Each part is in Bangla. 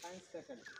science faculty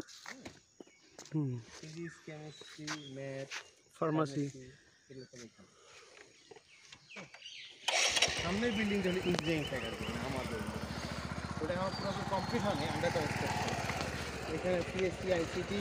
হুম ফিজিক্স কেমিস্ট্রি ম্যাথ ফার্মাসি সামনের বিল্ডিংটা হলো ইঞ্জিনিয়ারিং ফ্যাকাল্টি মানে আমাদের ওটা আমার পুরো কমপ্লিট হয়নি আন্ডার কনস্ট্রাকশন এখানে পিএসসি আইসিটি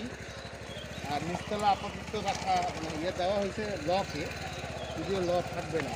আর নিচতলা আপাতত রাখা মানে ইয়ে দেওয়া হয়েছে লকে যদিও ল থাকবে না।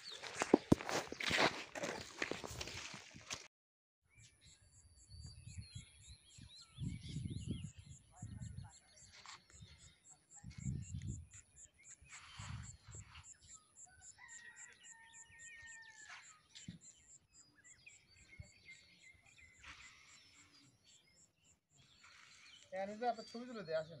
হ্যাঁ আপনার ছবি তুলে দিয়ে আসেন।